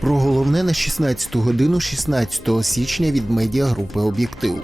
Про головне на 16 годину 16 січня від медіагрупи Об'єктив.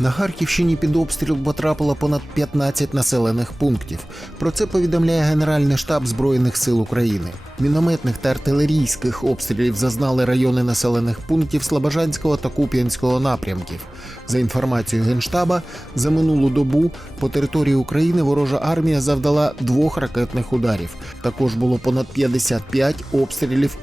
На Харківщині під обстріл потрапило понад 15 населених пунктів. Про це повідомляє Генеральний штаб Збройних сил України. Мінометних та артилерійських обстрілів зазнали райони населених пунктів Слобожанського та Куп'янського напрямків. За інформацією Генштаба, за минулу добу по території України ворожа армія завдала двох ракетних ударів. Також було понад 55 обстрілів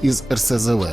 із РСЗВ.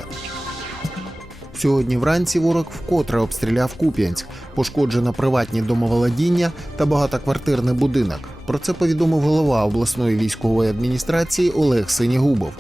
Сьогодні вранці ворог вкотре обстріляв Куп'янськ. Пошкоджено приватні домоволодіння та багатоквартирний будинок. Про це повідомив голова обласної військової адміністрації Олег Синігубов.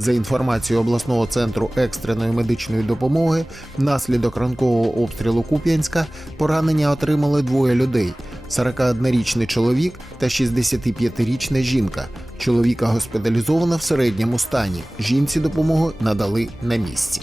За інформацією обласного центру екстреної медичної допомоги, внаслідок ранкового обстрілу Куп'янська поранення отримали двоє людей: 41-річний чоловік та 65-річна жінка. Чоловіка госпіталізовано в середньому стані. Жінці допомогу надали на місці.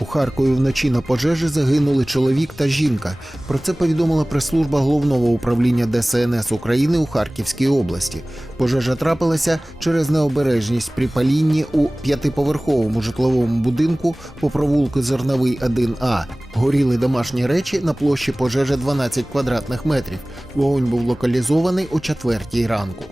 У Харкові вночі на пожежі загинули чоловік та жінка. Про це повідомила прес-служба головного управління ДСНС України у Харківській області. Пожежа трапилася через необережність при палінні у п'ятиповерховому житловому будинку по провулку Зерновий 1А. Горіли домашні речі на площі пожежі 12 квадратних метрів. Вогонь був локалізований о четвертій ранку.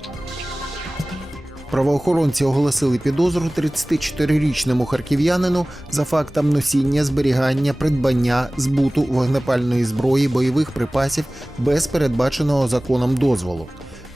Правоохоронці оголосили підозру 34-річному харків'янину за фактом носіння, зберігання, придбання, збуту вогнепальної зброї, бойових припасів без передбаченого законом дозволу.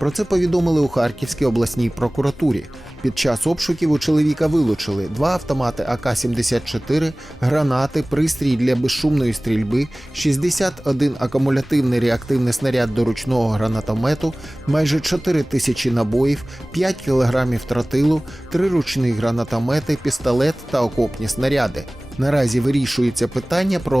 Про це повідомили у Харківській обласній прокуратурі. Під час обшуків у чоловіка вилучили два автомати АК-74, гранати, пристрій для безшумної стрільби, 61 акумулятивний реактивний снаряд до ручного гранатомету, майже 4 тисячі набоїв, 5 кілограмів тротилу, 3 ручні гранатомети, пістолет та окопні снаряди. Наразі вирішується питання про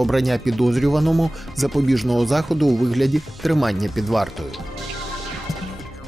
обрання підозрюваному запобіжного заходу у вигляді тримання під вартою.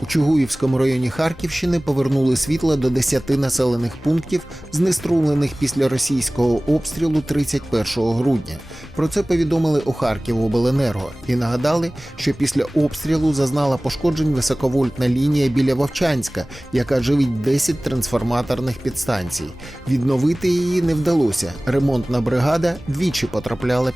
У Чугуївському районі Харківщини повернули світло до 10 населених пунктів, знеструмлених після російського обстрілу 31 грудня. Про це повідомили у Харківобленерго і нагадали, що після обстрілу зазнала пошкоджень високовольтна лінія біля Вовчанська, яка живить 10 трансформаторних підстанцій. Відновити її не вдалося. Ремонтна бригада двічі потрапляла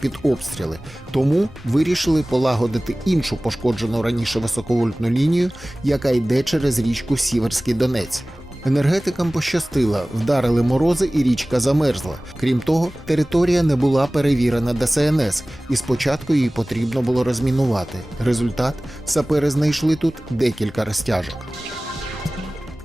під обстріли, тому вирішили полагодити іншу пошкоджену раніше високовольтну лінію, яка йде через річку Сіверський Донець. Енергетикам пощастило, вдарили морози і річка замерзла. Крім того, територія не була перевірена ДСНС, і спочатку її потрібно було розмінувати. Результат сапери знайшли тут декілька розтяжок.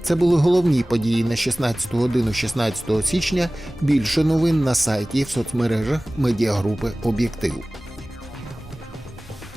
Це були головні події на 16 годину 16 січня. Більше новин на сайті і в соцмережах медіагрупи Об'єктив.